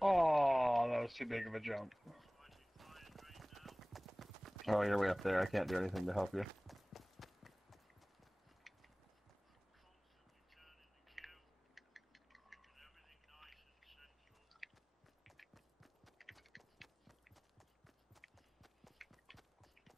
Oh, that was too big of a jump. Oh, you're way up there. I can't do anything to help you.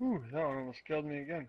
Ooh, that one almost killed me again.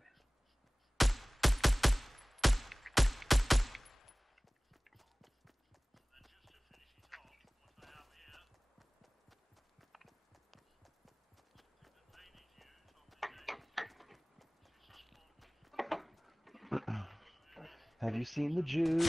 Have you seen the Jews?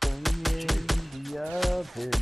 Burning in the oven.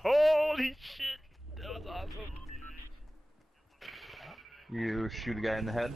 Holy shit! That was awesome. You shoot a guy in the head.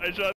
I shot